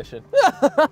ignition.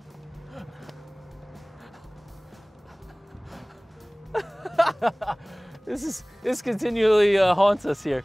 this is this continually uh, haunts us here.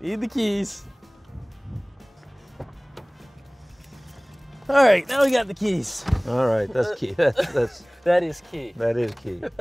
Need the keys. All right, now we got the keys. All right, that's key. That's, that's That is key. that is key.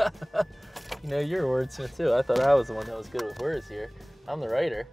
You know, you're a wordsmith too. I thought I was the one that was good with words here. I'm the writer.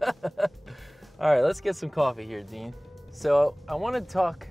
All right, let's get some coffee here, Dean. So I want to talk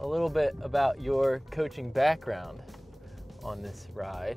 a little bit about your coaching background on this ride.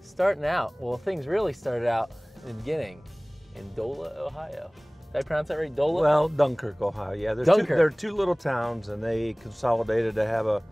Starting out, well, things really started out in the beginning in Dola, Ohio. Did I pronounce that right? Dola? Well, Dunkirk, Ohio. Yeah, there's Dunkirk. Two, there are two little towns, and they consolidated to have a,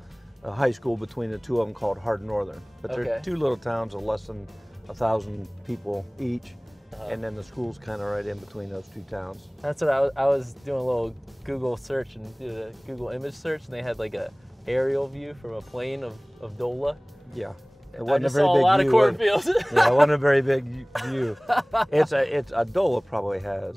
a high school between the two of them called Hardin Northern. But Okay. they're two little towns of less than a thousand people each. Uh-huh. and then the school's kind of right in between those two towns. That's what I was, I was doing a little Google search and did a Google image search, and they had like a aerial view from a plane of, of Dola. Yeah, it wasn't just a very saw big a lot of view, it? cornfields. yeah, it wasn't a very big view. It's a it's Adola probably has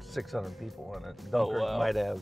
600 people in it. Oh, Dunkirk Oh, wow. might have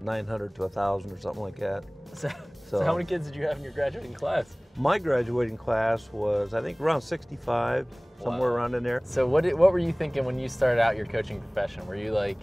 900 to 1,000 or something like that. so, so So- how many kids did you have in your graduating class? My graduating class was I think around 65, somewhere around in there. So what did, what were you thinking when you started out your coaching profession? Were you like,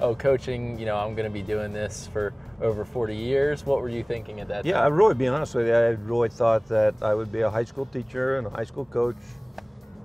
oh, coaching, you know, I'm going to be doing this for over 40 years? What were you thinking at that Yeah, I really, be honest with you, I really thought that I would be a high school teacher and a high school coach.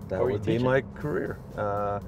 That would be my career. Uh,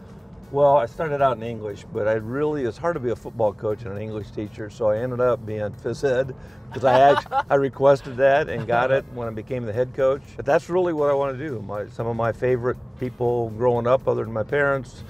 well, I started out in English, but I really, it's hard to be a football coach and an English teacher, so I ended up being phys ed because I actually, I requested that and got it when I became the head coach. But that's really what I want to do. My, some of my favorite people growing up, other than my parents,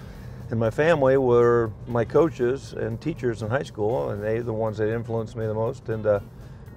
and my family were my coaches and teachers in high school, and they the ones that influenced me the most into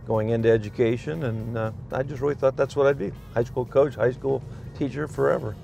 going into education. And uh, I just really thought that's what I'd be: high school coach, high school teacher forever.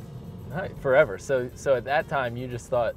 Right, forever. So so at that time you just thought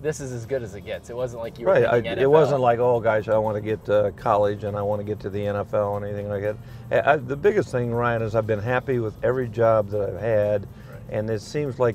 this is as good as it gets. It wasn't like you were Right. I, it wasn't like, oh gosh, I want to get to college and I want to get to the NFL and anything like that. I, I- the biggest thing, Ryan, is I've been happy with every job that I've had, and it seems like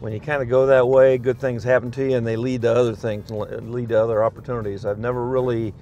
when you kind of go that way, good things happen to you, and they lead to other things, lead to other opportunities. I've never really,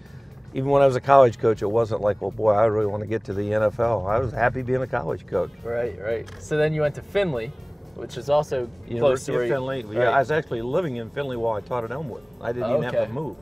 even when I was a college coach, it wasn't like, well, boy, I really want to get to the NFL. I was happy being a college coach. Right, right. So then you went to Findlay, which is also close to University where of you- Findlay. Yeah. I was actually living in Findlay while I taught at Elmwood. I didn't even have to move.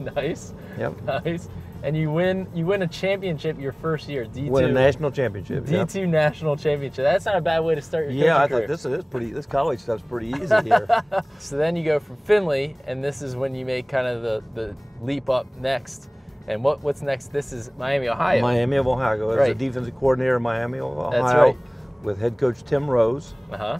nice, Yep. nice. And you win you win a championship your first year, D2. Win a national championship. D2 national championship. That's not a bad way to start your career. Yeah, I coaching thought career. this is pretty. This college stuff's pretty easy here. So then you go from Findlay, and this is when you make kind of the, the leap up next. And what what's next? This is Miami, Ohio. Miami of Ohio. I was Right. the defensive coordinator of Miami of Ohio That's right. With head coach Tim Rose. Uh-huh.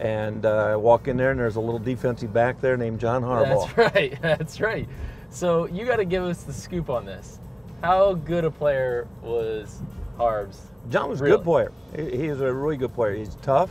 And uh, I walk in there, and there's a little defensive back there named John Harbaugh. That's right. That's right. So you got to give us the scoop on this. How good a player was Harbs? John was a Really? good player. He, he is a really good player. He's tough,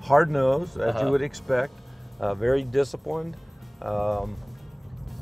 hard nosed, as Uh-huh. you would expect, uh, very disciplined. Um,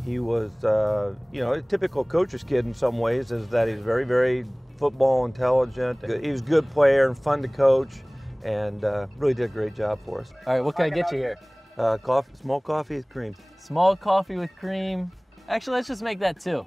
he was, uh, you know, a typical coach's kid in some ways, is that he's very, very football intelligent. He was a good player and fun to coach, and uh, really did a great job for us. All right, what can I get you here? Uh, coffee, small coffee with cream. Small coffee with cream. Actually, let's just make that two.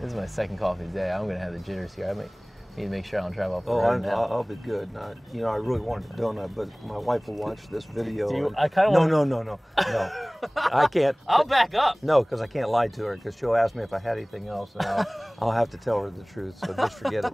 This is my second coffee today. I'm gonna have the jitters here. I might need to make sure I don't drive off the Oh, road I'm, now. I'll, I'll be good. Not, you know, I really wanted a donut, but my wife will watch this video. You- and- I kinda No, wanna- no, no, no, no. I can't. I'll back up. No, because I can't lie to her because she'll ask me if I had anything else, and I'll, I'll have to tell her the truth. So just forget it.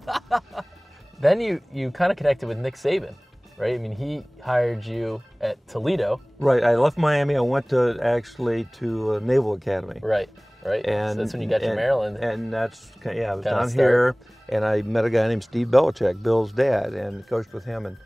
Then you you kind of connected with Nick Saban, right? I mean, he hired you at Toledo, Right. I left Miami. I went to actually to uh, Naval Academy. right? Right. And so that's when you got and- Maryland. And that's yeah, I was Kinda down start. here, and I met a guy named Steve Belichick, Bill's dad, and coached with him. And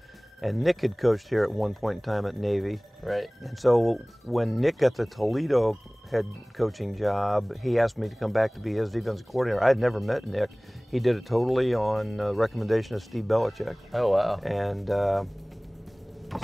and Nick had coached here at one point in time at Navy. right. And so when Nick got the Toledo head coaching job, he asked me to come back to be his defensive coordinator. I had never met Nick. He did it totally on uh, recommendation of Steve Belichick. Oh wow. And uh,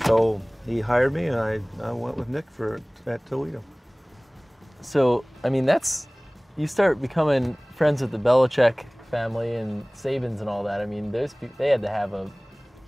so he hired me, and I, I went with Nick for at Toledo. So I mean, that's you start becoming friends with the Belichick family and Sabans and all that. I mean, those people they had to have a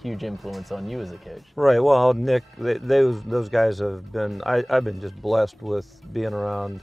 huge influence on you as a coach. Right. Well, Nick, they, those those guys have been. I, I've been just blessed with being around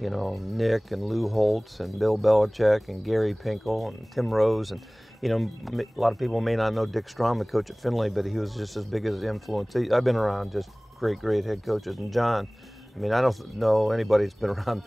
you know, Nick and Lou Holtz and Bill Belichick and Gary Pinkel and Tim Rose and you know, a lot of people may not know Dick Strahm, the coach at Findlay, but he was just as big as influence. He- I've been around just great, great head coaches. And John, I mean, I don't know anybody that's been around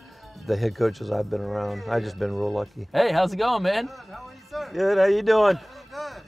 the head coaches I've been around. I've just been real lucky. Hey, how's it going, man? Good. How are you, sir? Good, how you doing?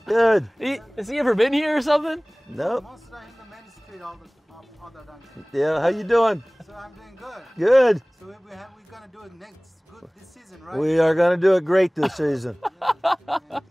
Doing good. Good. He, has he ever been here or something? Nope. Most of the in the main street all the all, all the time. Yeah, how you doing? So I'm doing good. Good. So we, we have, we're gonna do it next good this season, right? We are going to do it great this season.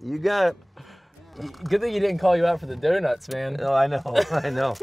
You got it. Good thing he didn't call you out for the donuts, man. No, I know. I know.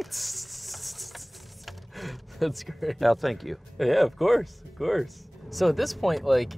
That's great. Now, thank you. Yeah, of course, of course. So at this point, like,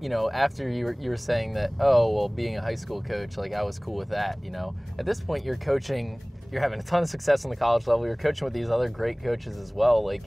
you know, after you were, you were saying that, oh, well, being a high school coach, like, I was cool with that, you know. At this point, you're coaching, you're having a ton of success on the college level, you're coaching with these other great coaches as well. Like,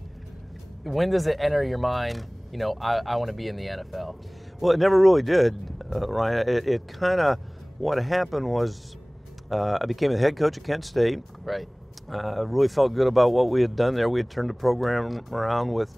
when does it enter your mind, you know, I, I want to be in the NFL? Well, it never really did, uh, Ryan. It, it kind of, what happened was uh, I became the head coach at Kent State. Right. I really felt good about what we had done there. We had turned the program around with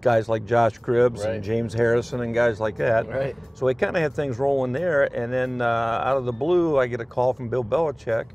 guys like Josh Cribbs Right. and James Harrison and guys like that. Right. So we kind of had things rolling there. And then uh, out of the blue, I get a call from Bill Belichick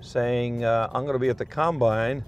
saying, uh, I'm going to be at the combine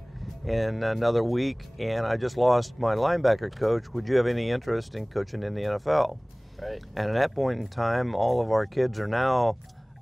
in another week, and I just lost my linebacker coach. Would you have any interest in coaching in the NFL? Right. And at that point in time, all of our kids are now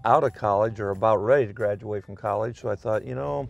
out of college or about ready to graduate from college. So I thought, you know,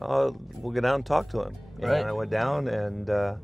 uh, we'll go down and talk to him. Right. And I went down and uh,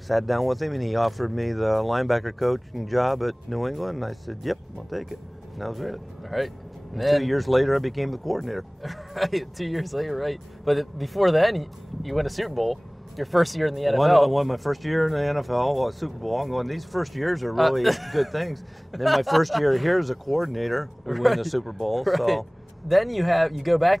sat down with him, and he offered me the linebacker coaching job at New England. And I said, yep, I'll take it. And that was it. All right. Then- two years later, I became the coordinator. right. Two years later, right. But before then, you, win a Super Bowl, your first year in the NFL. Won, I won my first year in the NFL, well, Super Bowl. I'm going, these first years are really Uh, good things. And then my first year here as a coordinator, we win the Super Bowl. Right. So, Then you have you go back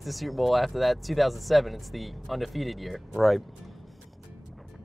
to the Super Bowl after that 2007. It's the undefeated year, right.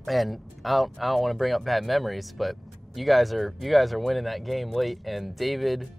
And I don't I don't want to bring up bad memories, but you guys are you guys are winning that game late, and David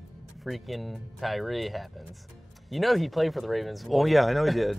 freaking Tyree happens. You know he played for the Ravens. Oh yeah, I know he did.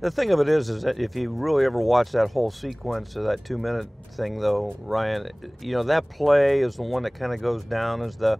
The thing of it is, is that if you really ever watch that whole sequence of that two-minute thing, though, Ryan, you know that play is the one that kind of goes down as the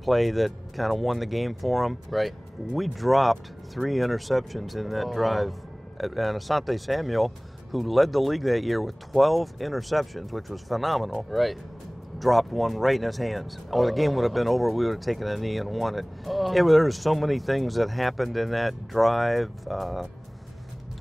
play that kind of won the game for him. Right. We dropped three interceptions in that Oh. drive, and Asante Samuel, who led the league that year with 12 interceptions, which was phenomenal, Right. dropped one right in his hands. Or the game would have been over. We would have taken a knee and won it. Oh. It, there were so many things that happened in that drive. Uh,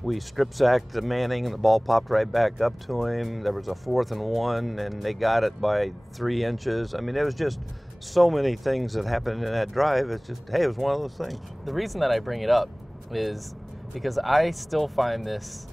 we strip sacked the Manning and the ball popped right back up to him. There was a fourth and one, and they got it by three inches. I mean, it was just so many things that happened in that drive. It's just, hey, it was one of those things. the reason that I bring it up is because I still find this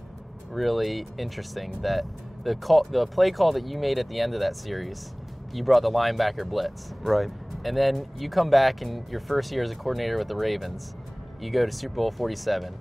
really interesting that the call, the play call that you made at the end of that series, you brought the linebacker blitz, Right. and then you come back in your first year as a coordinator with the Ravens, you go to Super Bowl 47.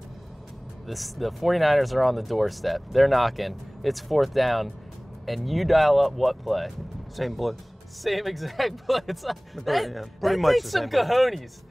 This, the 49ers are on the doorstep. They're knocking. It's fourth down, and you dial up what play? Same blitz. Same exact blitz. that, yeah, pretty that much takes the some blitz. cojones.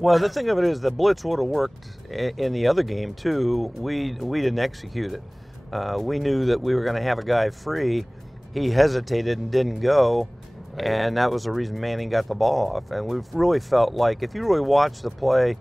Well, the thing of it is, the blitz would have worked in the other game too. We we didn't execute it. Uh, we knew that we were going to have a guy free. He hesitated and didn't go, Right. and that was the reason Manning got the ball off. And we really felt like if you really watch the play,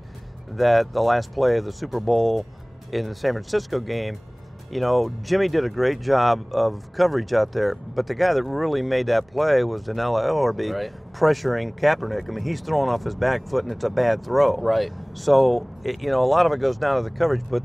that the last play of the Super Bowl in the San Francisco game, you know, Jimmy did a great job of coverage out there. But the guy that really made that play was Dannell Ellerbe Right. pressuring Kaepernick. I mean, he's throwing off his back foot, and it's a bad throw. Right. So, it, you know, a lot of it goes down to the coverage, but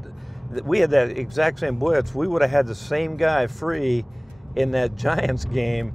th- we had that exact same blitz. We would have had the same guy free in that Giants game,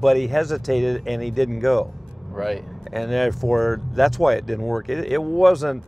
but he hesitated and he didn't go. Right. And therefore, that's why it didn't work. It, it wasn't,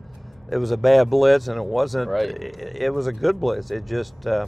it was a bad blitz and it wasn't, Right. it, it was a good blitz. It just, uh,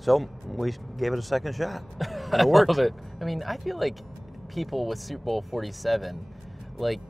so we gave it a second shot. And I it worked. love it. I mean, I feel like people with Super Bowl 47, like,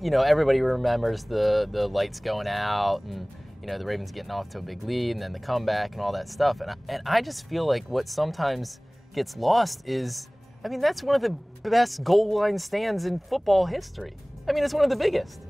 you know, everybody remembers the the lights going out and you know the Ravens getting off to a big lead and then the comeback and all that stuff. And I, and I just feel like what sometimes gets lost is, I mean, that's one of the best goal line stands in football history. I mean, it's one of the biggest.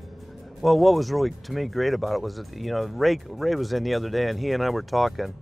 Well, what was really to me great about it was that you know Ray Ray was in the other day and he and I were talking,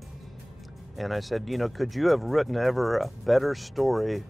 and I said, you know, could you have written ever a better story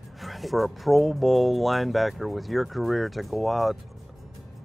for a Pro Bowl linebacker with your career to go out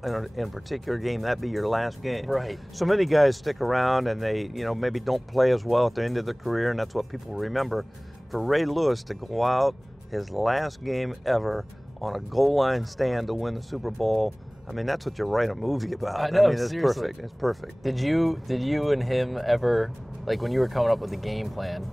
in a, in a particular game, that be your last game. Right. So many guys stick around and they, you know, maybe don't play as well at the end of their career, and that's what people remember. For Ray Lewis to go out his last game ever on a goal line stand to win the Super Bowl, I mean, that's what you write a movie about. I know, mean, it's seriously. perfect. It's perfect. Did you did you and him ever like when you were coming up with the game plan?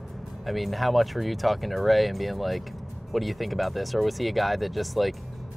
I mean, how much were you talking to Ray and being like, "What do you think about this?" Or was he a guy that just like,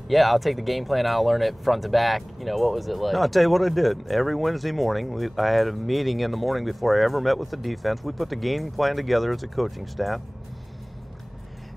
"Yeah, I'll take the game plan, I'll learn it front to back." You know, what was it like? No, I'll tell you what I did. Every Wednesday morning, we, I had a meeting in the morning before I ever met with the defense. We put the game plan together as a coaching staff.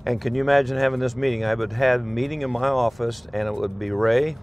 And can you imagine having this meeting? I would have a meeting in my office, and it would be Ray,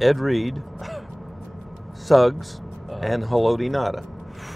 Ed Reed, Suggs, uh-huh. and Haloti Ngata.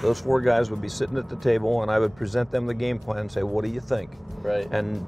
Those four guys would be sitting at the table, and I would present them the game plan and say, "What do you think?" right. And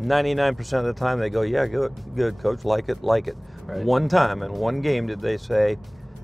99% of the time they go, yeah, good, good, coach, like it, like it. Right. One time in one game did they say,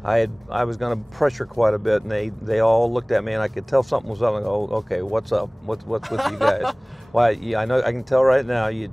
I had I was going to pressure quite a bit, and they they all looked at me, and I could tell something was up. And go, okay, what's up? What's what's with you guys? Why? Yeah, I know I can tell right now. You,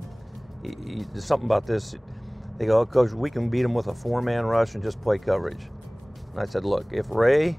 you, you there's something about this. They go, oh, coach, we can beat them with a four-man rush and just play coverage. And I said, look, if Ray,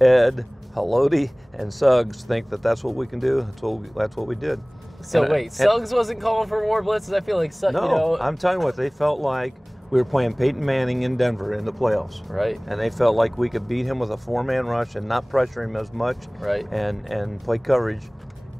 Ed, Haloti, and Suggs think that that's what we can do, that's what we, that's what we did. so and I- wait, and- Suggs wasn't calling for more blitzes. I feel like Suggs, No, you know, I'm telling you what, they felt like we were playing Peyton Manning in Denver in the playoffs. right, And they felt like we could beat him with a four-man rush and not pressure him as much right. and, and play coverage.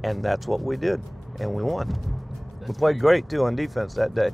And that's what we did. And we won. we played great too on defense that day.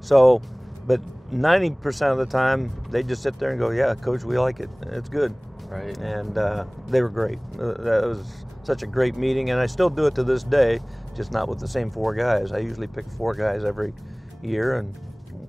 So, but 90% of the time, they just sit there and go, yeah, coach, we like it. It's good. Right. And uh, they were great. Uh, That was such a great meeting. And I still do it to this day, just not with the same four guys. I usually pick four guys every year and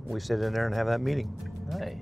we sit in there and have that meeting. Nice.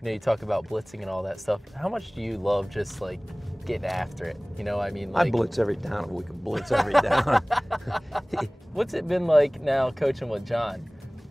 You know, you talk about blitzing and all that stuff. How much do you love just like getting after it? You know, I mean, like, I blitz every down if we can blitz every down. what's it been like now coaching with John?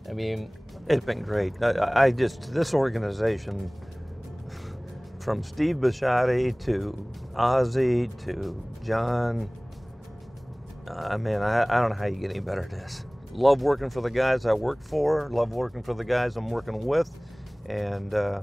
I mean, it's been great. I, I just, this organization, from Steve Bisciotti to Ozzie to John, I mean, I, I don't know how you get any better at this. Love working for the guys I work for, love working for the guys I'm working with, and uh,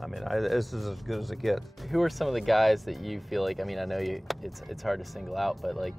I mean, I, this is as good as it gets. who are some of the guys that you feel like? I mean, I know you. It's it's hard to single out, but like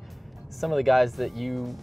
some of the guys that you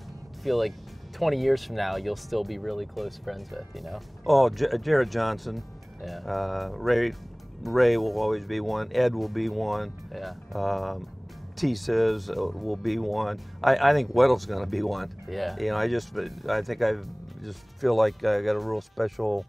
feel like 20 years from now you'll still be really close friends with. You know? Oh, J- Jarrett Johnson, Yeah. uh, Ray, Ray will always be one. Ed will be one. yeah. Um, T says uh, will be one. I, I think Weddle's going to be one. Yeah. You know, I just I think I just feel like I got a real special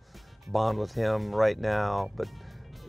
bond with him right now. But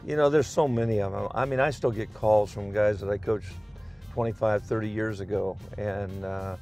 you know, there's so many of them. I mean, I still get calls from guys that I coached 25, 30 years ago, and uh,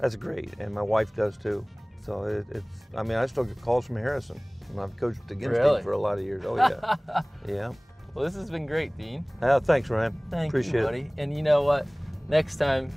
that's great. And my wife does too. So it, it's. I mean, I still get calls from Harrison, and I've coached against Really? him for a lot of years. Oh yeah, yeah. Well, this has been great, Dean. Uh, thanks, Ryan. Thank Appreciate you, it. buddy. And you know what? Next time,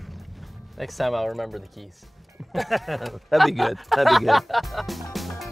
next time I'll remember the keys. That'd be good. That'd be good.